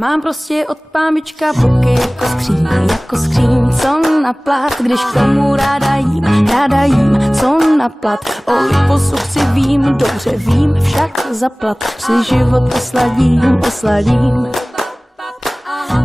Mám prostě od pámička boky jako skříň, jako skříň, co na plat, když k tomu ráda jím, ráda jím, co na plat. O liposu si vím, dobře vím, však zaplat, si život osladím, osladím.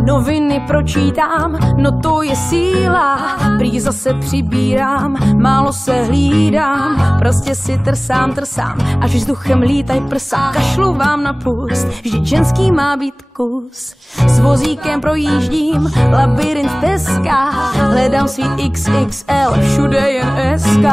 Noviny pročítám, no to je síla, prý zase přibírám, málo se hlídám, prostě si trsám, trsám, až vzduchem lítaj prsa, kašlu vám na pust, vždyť ženský má být kus. S vozíkem projíždím, labirint v teskách, hledám svý XXL, všude jen SK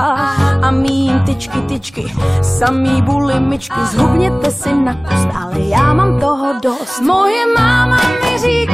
a mým tyčky, tyčky, samý bulimičky, zhubněte si na kost, ale já mám toho dost. Moje máma mi říkala,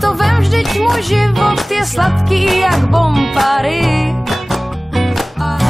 to vem, vždyť můj život je sladký jak bombary.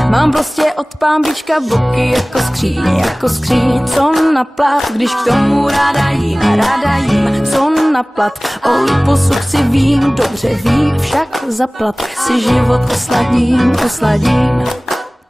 Mám prostě od pámbička boky jako skříň, jako skříň, co na plat, když k tomu ráda jím, ráda jím, co na plat. O liposu si vím, dobře vím, však zaplat si život osladím, osladím.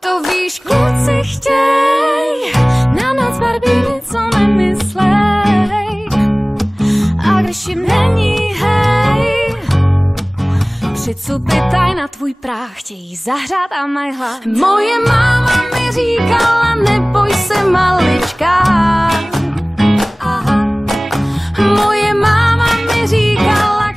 To víš, kluci chtěj, Přicupy na tvůj práh chtějí zahřát a mají hlad. Moje máma